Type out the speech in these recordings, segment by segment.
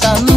tan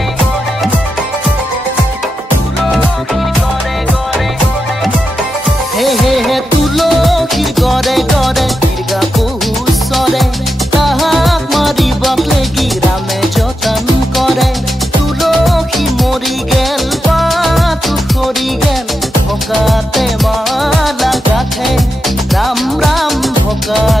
sun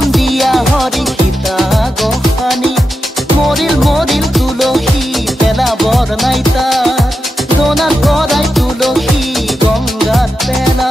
মন দিয়া হরি সীতা গোহানি। মরিল মরিল তুলসী পেলাবৰ নাই তাৰ দোনাৰ পৰাই তুলসী গংগাত পেলা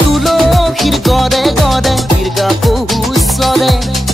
তুলসীৰ গড়ে গড়ে বিৰ্গা পহু চৰে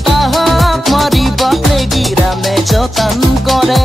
তাহাক মাৰিবাক লেগি ৰামে যতন কৰে